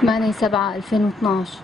ثمانية سبعة ألفين واثناش.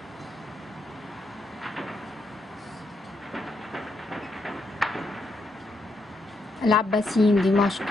العباسيين دمشق.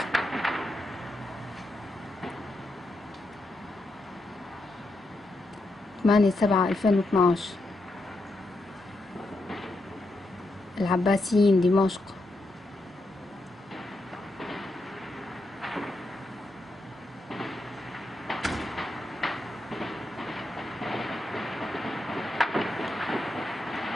ثمانية سبعة ألفين واثناش. العباسيين دمشق.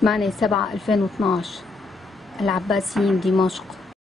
ثمانية سبعة ألفين واثناش. العباسيين دمشق.